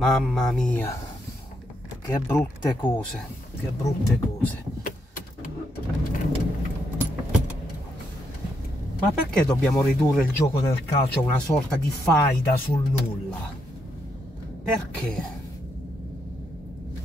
Mamma mia, che brutte cose, che brutte cose. Ma perché dobbiamo ridurre il gioco del calcio a una sorta di faida sul nulla? Perché?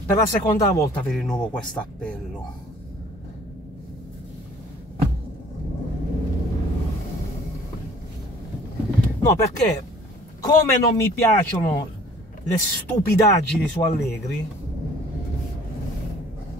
Per la seconda volta vi rinnovo questo appello. No, perché come non mi piacciono le stupidaggini su Allegri,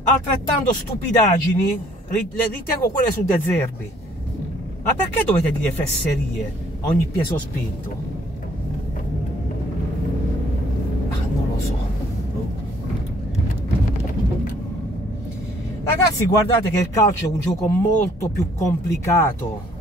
altrettanto stupidaggini le ritengo quelle su De Zerbi. Ma perché dovete dire fesserie a ogni peso spinto? Ah, non lo so. Ragazzi, guardate che il calcio è un gioco molto più complicato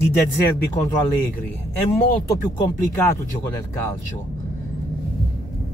di De Zerbi contro Allegri. È molto più complicato il gioco del calcio.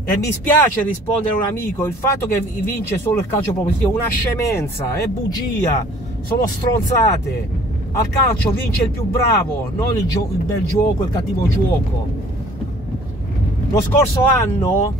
E mi spiace rispondere a un amico, il fatto che vince solo il calcio propositivo è una scemenza, è bugia, sono stronzate. Al calcio vince il più bravo, non il, il bel gioco, il cattivo gioco. Lo scorso anno,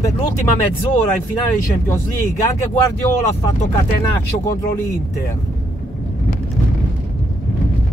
per l'ultima mezz'ora in finale di Champions League, anche Guardiola ha fatto catenaccio contro l'Inter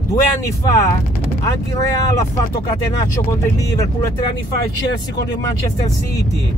Due anni fa anche il Real ha fatto catenaccio contro il Liverpool e tre anni fa il Chelsea contro il Manchester City.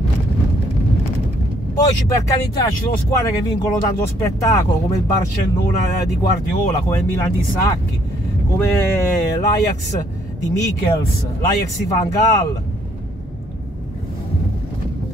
Poi per carità ci sono squadre che vincono dando spettacolo, come il Barcellona di Guardiola, come il Milan di Sacchi, come l'Ajax di Michels, l'Ajax di Van Gaal.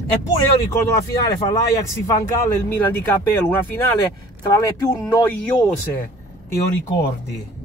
Eppure io ricordo la finale fra l'Ajax di Van Gaal e il Milan di Capello, una finale tra le più noiose che io ricordi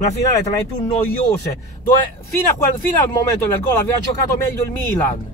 una finale tra le più noiose, dove fino, quel, fino al momento del gol aveva giocato meglio il Milan,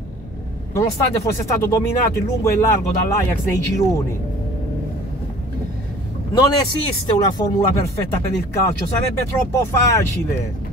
nonostante fosse stato dominato in lungo e largo dall'Ajax nei gironi. Non esiste una formula perfetta per il calcio, sarebbe troppo facile.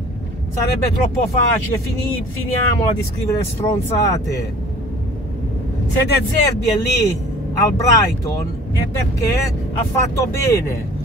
Sarebbe troppo facile, Fini, finiamola di scrivere stronzate. Se De Zerbi è lì al Brighton è perché ha fatto bene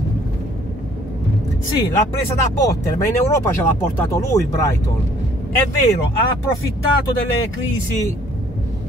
sì, l'ha presa da Potter, ma in Europa ce l'ha portato lui il Brighton. È vero, ha approfittato delle crisi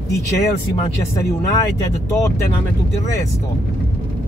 di Chelsea, Manchester United, Tottenham e tutto il resto.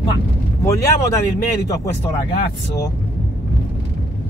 Ma vogliamo dare il merito a questo ragazzo?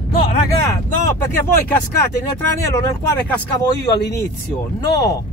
No, raga, no, perché voi cascate nel tranello nel quale cascavo io all'inizio. No!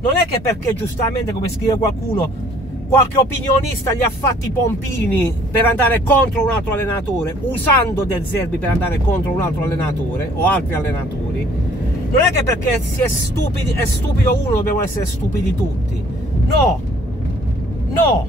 Non è che perché giustamente, come scrive qualcuno, qualche opinionista gli ha fatti pompini per andare contro un altro allenatore, usando De Zerbi per andare contro un altro allenatore o altri allenatori, non è che perché si è, stupidi, è stupido uno dobbiamo essere stupidi tutti. No, no.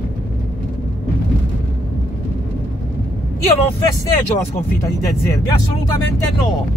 Io non festeggio la sconfitta di De Zerbi, assolutamente no.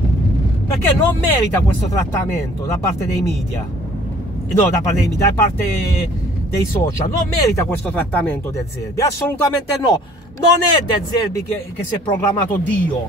Perché non merita questo trattamento da parte dei media. No, da parte dei media, da parte dei social non merita questo trattamento De Zerbi, assolutamente no. Non è De Zerbi che, che si è proclamato Dio,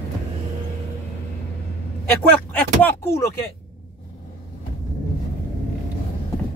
è, quel, è qualcuno che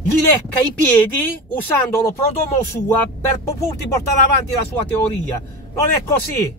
gli lecca i piedi usandolo pro domo sua per purti portare avanti la sua teoria. Non è così.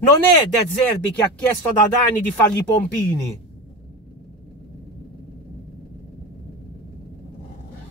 Non è De Zerbi che ha chiesto ad Adani di fargli i pompini.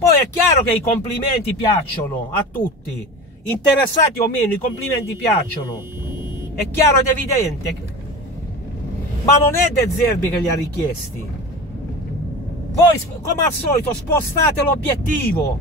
Poi è chiaro che i complimenti piacciono a tutti, interessati o meno, i complimenti piacciono. È chiaro ed evidente. Ma non è De Zerbi che li ha richiesti. Voi, come al solito, spostate l'obiettivo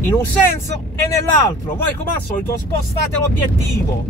in un senso e nell'altro. Voi, come al solito, spostate l'obiettivo.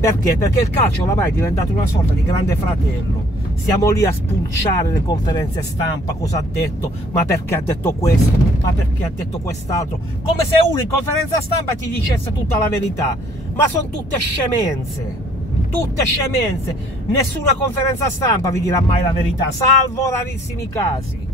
Perché? Perché il calcio oramai è diventato una sorta di grande fratello. Siamo lì a spulciare le conferenze stampa, cosa ha detto, ma perché ha detto questo, ma perché ha detto quest'altro, come se uno in conferenza stampa ti dicesse tutta la verità, ma sono tutte scemenze, tutte scemenze, nessuna conferenza stampa vi dirà mai la verità, salvo rarissimi casi.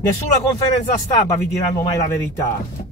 Nessuna conferenza stampa vi diranno mai la verità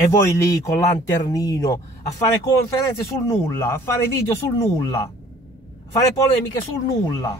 e voi lì con lanternino a fare conferenze sul nulla, a fare video sul nulla, a fare polemiche sul nulla.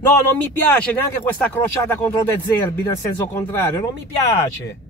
No, non mi piace neanche questa crociata contro De Zerbi nel senso contrario, non mi piace.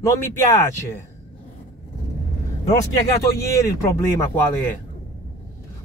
Non mi piace. Ve l'ho spiegato ieri il problema qual è.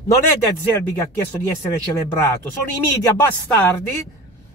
Non è De Zerbi che ha chiesto di essere celebrato, sono i media bastardi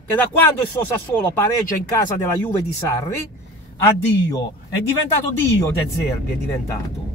che da quando il suo Sassuolo pareggia in casa della Juve di Sarri, addio, è diventato Dio De Zerbi, è diventato.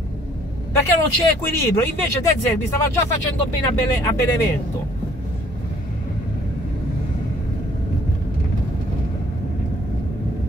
Perché non c'è equilibrio, invece De Zerbi stava già facendo bene a, Bene a Benevento.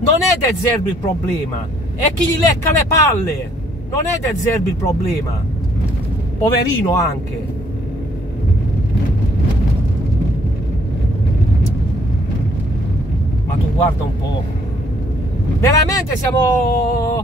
Non è De Zerbi il problema, è chi gli lecca le palle. Non è De Zerbi il problema. Poverino anche. Ma tu guarda un po'. Veramente siamo...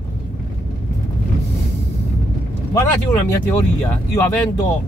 Guardate una mia teoria. Io avendo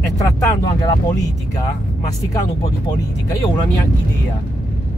e trattando anche la politica, masticando un po' di politica, io ho una mia idea.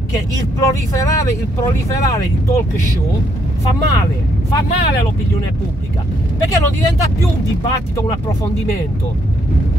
Che il proliferare, il proliferare di talk show fa male, fa male all'opinione pubblica, perché non diventa più un dibattito, un approfondimento,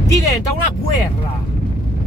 diventa una guerra,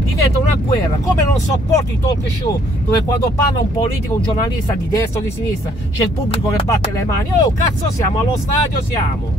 diventa una guerra, come non sopporto i talk show dove quando parla un politico, un giornalista di destra o di sinistra, c'è il pubblico che batte le mani, oh cazzo siamo, allo stadio siamo,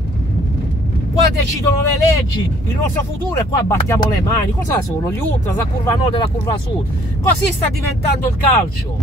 qua decidono le leggi, il nostro futuro e qua battiamo le mani, cosa sono? Gli ultras, la curva nord e la curva sud, così sta diventando il calcio.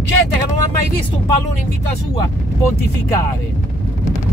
Gente che non ha mai visto un pallone in vita sua pontificare.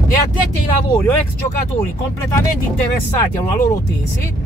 E addetti ai lavori o ex giocatori completamente interessati a una loro tesi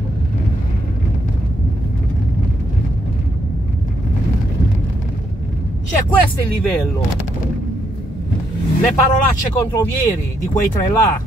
cioè questo è il livello le parolacce contro Vieri di quei tre là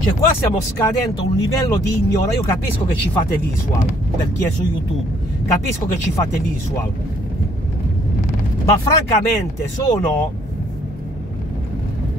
Cioè qua stiamo scadendo un livello di ignoranza. Io capisco che ci fate visual, per chi è su YouTube. Capisco che ci fate visual. Ma francamente sono...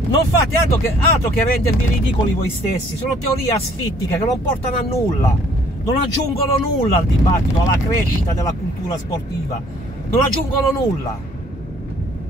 Non fate altro che, altro che rendervi ridicoli voi stessi. Sono teorie asfittiche che non portano a nulla. Non aggiungono nulla al dibattito, alla crescita della cultura sportiva. Non aggiungono nulla.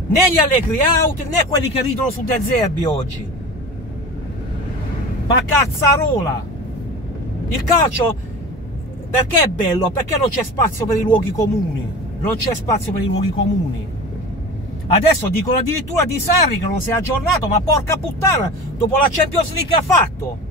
Né gli allegri out, né quelli che ridono su De Zerbi oggi. Ma cazzarola! Il calcio perché è bello? Perché non c'è spazio per i luoghi comuni. Non c'è spazio per i luoghi comuni. Adesso dicono addirittura di Sarri che non si è aggiornato, ma porca puttana, dopo la Champions League che ha fatto.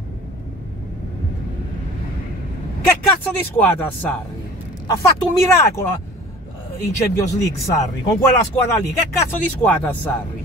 Che cazzo di squadra Sarri? Ha fatto un miracolo eh, in Champions League Sarri, con quella squadra lì. Che cazzo di squadra Sarri?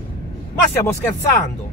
Ma stiamo scherzando?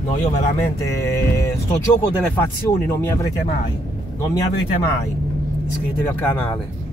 No, io veramente sto gioco delle fazioni non mi avrete mai. Non mi avrete mai. Iscrivetevi al canale.